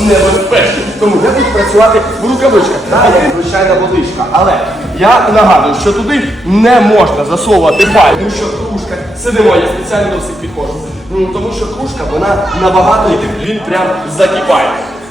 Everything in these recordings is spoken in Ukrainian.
небезпечні. Тому я буду працювати в рукавичках. Так, як звичайна водичка. Але я нагадую, що туди не можна засовувати паль, тому що кружка, сидимо, я спеціально до всіх підходжу. Ну, Тому що кружка, вона набагато він прям закипає.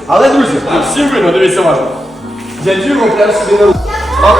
Але, друзі, ну, всім видно, дивіться уважно. Я дірву прямо собі на руку. Оп.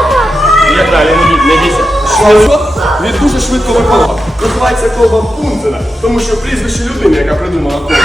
Є далі, не бій- не бійся. Шланцот, він дуже швидко випалав. Називається колба Пунзена, тому що прізвище людини, яка придумала колбу.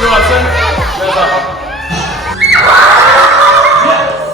Що це? Це запах.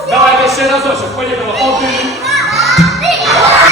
Давайте ще разочок. Поїхали. Один.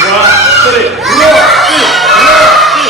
Два, три. Рости! Рости!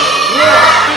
Рости!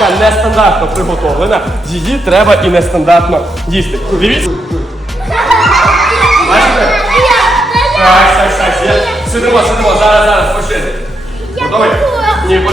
Рости! Нестандартно приготовлена, її треба і нестандартно їсти. Дивіться. Бачите? Так, так, так. Сидимо, сидимо. Зараз, зараз, по черзі. Готові? Ні, по.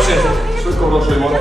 Швидко врошуємо.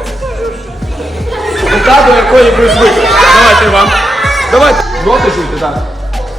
Та, до якої ви звикли. Давайте вам. Давайте. Роти жуйте, так.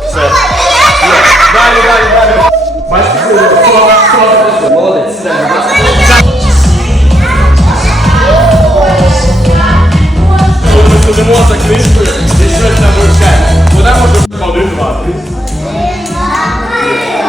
Все. Є. Далі, далі, далі. Бачите, хто, хто, Молодець, сідай, будь ласка. Тут ми сидимо за книжкою і щось там вивчаємо. Може один, два, три.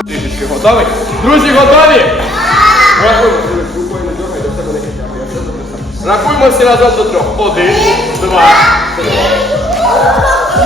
Трішечки готові? Друзі, готові? Рахуємо всі разом до трьох. Один, два, три.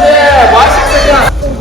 Є, бачиш це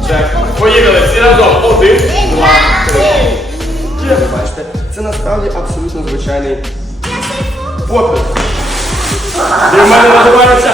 Чек. Поїхали, всі разом. Один, два, три. Є, ви бачите, це насправді абсолютно звичайний попит. І в мене називається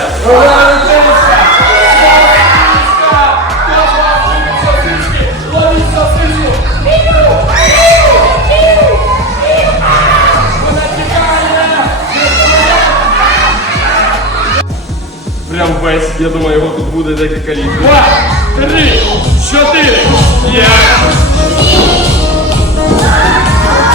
прям весь. Я думаю, його тут буде декілька літ. Два, три, чотири. Є.